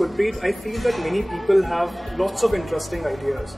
I feel that many people have lots of interesting ideas,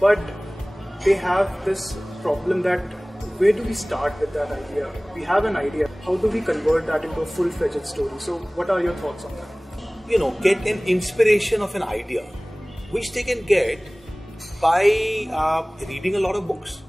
but they have this problem that where do we start with that idea? We have an idea. How do we convert that into a full-fledged story? So, what are your thoughts on that? You know, get an inspiration of an idea, which they can get by uh, reading a lot of books,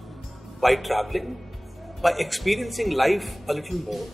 by traveling, by experiencing life a little more,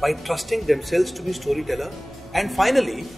by trusting themselves to be storyteller, and finally,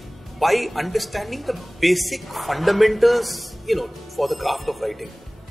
by understanding the basic fundamentals, you know, for the craft of writing.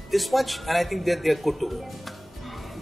This much, and I think that they are good to go.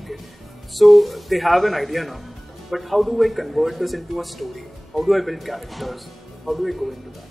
Okay. So they have an idea now, but how do I convert this into a story? How do I build characters? How do I go into that?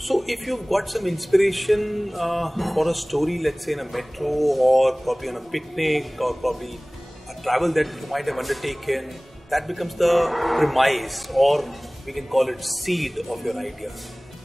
So, if you've got some inspiration uh, for a story, let's say in a metro or probably on a picnic or probably a travel that you might have undertaken, that becomes the premise or we can call it seed of your idea.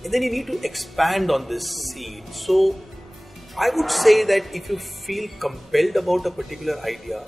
And then you need to expand on this seed. So, I would say that if you feel compelled about a particular idea,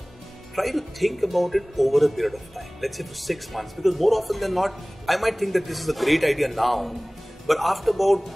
try to think about it over a period of time. Let's say for six months, because more often than not, I might think that this is a great idea now, but after about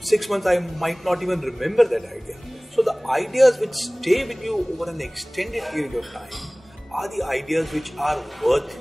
six months, I might not even remember that idea. So the ideas which stay with you over an extended period of time are the ideas which are worth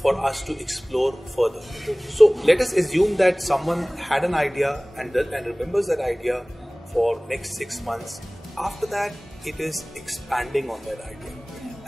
for us to explore further. So let us assume that someone had an idea and, and remembers that idea for next six months. After that, it is expanding on that idea.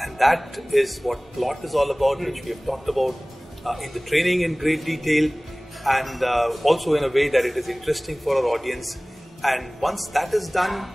And that is what plot is all about, which we have talked about uh, in the training in great detail and uh, also in a way that it is interesting for our audience. And once that is done,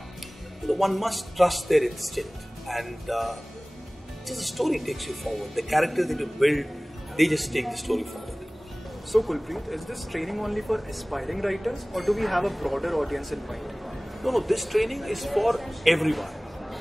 you know, one must trust their instinct. And uh, just the story takes you forward. The characters that you build, they just take the story forward. So, Kulpreet, is this training only for aspiring writers or do we have a broader audience in mind? No, no, this training is for everyone.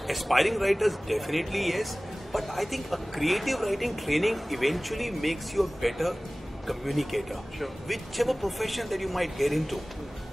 Aspiring writers, definitely yes, but I think a creative writing training eventually makes you a better communicator. Sure. Whichever profession that you might get into,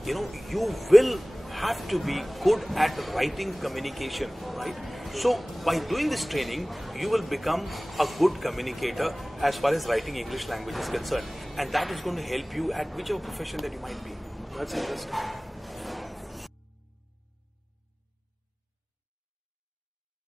you know, you will have to be good at writing communication, right? So by doing this training, you will become a good communicator as far as writing English language is concerned, and that is going to help you at whichever profession that you might be. That's interesting.